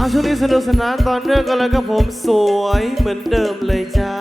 เอาช่วงนี้สนุกสนานตอนเนื่องกันเลยครับผมสวยเหมือนเดิมเลยจ้า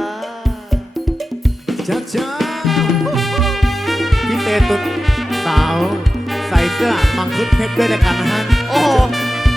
จ้าจ้าพี่เตตุนสาว ใส่เสื้อมังคุดเพชรด้วยนะกันนะฮะโอ้โห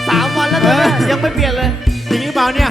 สามวันแล้วนะยังไม่เปลี่ยนเลยจริงหรือเปล่าเนี่ยย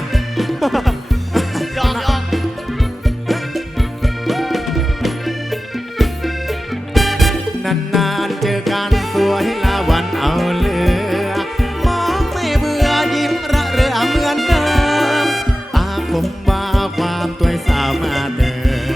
วามตัวสาวมาเดิม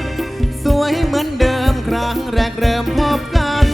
สวยเหมือนเดิมครั้งแรกเริ่มพบกัน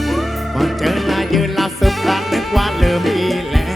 พอเจอหน้ายืนลับสุดรันนึกว่าเริ่มมีแล้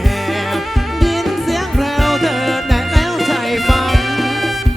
วยินเสียงแพรวเธอแน่แล้วใจฟัง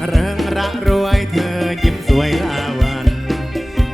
เริงระรวยเธอยิ้มสวยลาวัน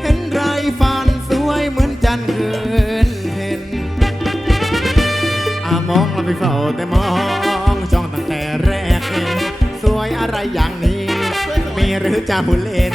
เห็นไรฟันสวยเหมือนจันทร์คืนเห็นอามองแล้วไปเฝ้าแต่มองจ้องตั้งแต่แรก สวยอะไรอย่างนี้ มีหรือจะผู้เล่น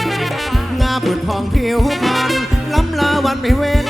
งาผุดพองผิวพรรณล้ำลาวันไม่เว้น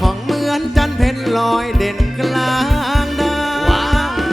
ของเหมือนจันทร์เพ็ญลอยเด่นกลางดาว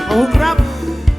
โอ้ครับ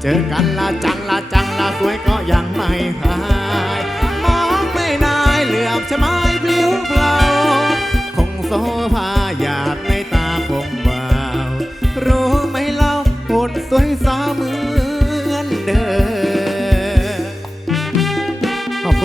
เจอกันละจังละจังละสวยก็ยังไม่หาย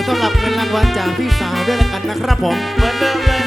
ขอบคุณต้อนรับเงินรางวัลจากพี่สาวด้วยละกันนะครับผม เหมือนเดิมเลย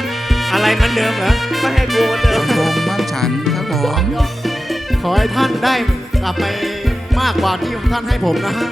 อะไรเหมือนเดิมเหรอไม่ให้กูเหมือนเดิมลำวงบ้านฉันครับผมขอให้ท่านได้กลับไปมากกว่าที่ท่านให้ผมนะฮะ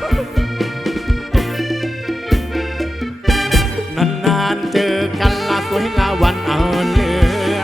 นานๆเจอกันละสวยละวันเอาเหลือ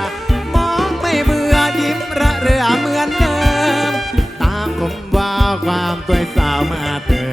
มองไม่เบื่อยิ้มระเรือเหมือนเดิม ตาคมว่าความตัวสาวมาเติ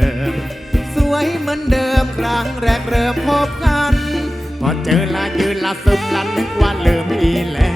เจอละยืนละซึมละนึกว่าเริ่มอีแล้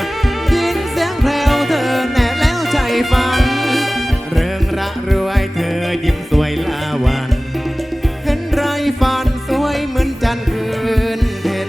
วยินเสียงแพรวเธอแน่แล้วใจฟันเริงระรวยเธอยิ้มสวยลาวัน เห็นไรฟันสวยเหมือนจันทร์คืนเห็น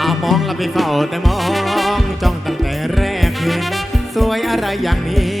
อามองละไปเฝ้าแต่มองจ้องตั้งแต่แรกเห็นสวยอะไรอย่างนี้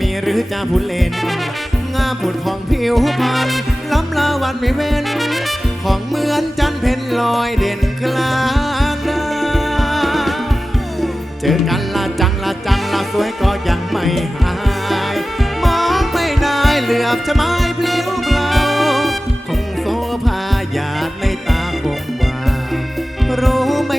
มีหรือจะพูดเล่นงามผุดของผิวพรรณล้ำลาวันไม่เว้น มือนจันทร์เพ็ญลอยเด่นกลางดาเจอกันละจังละจังละสวยก็ยังไม่หาย มองไม่นายเหลือบจะไม้พลิ้ว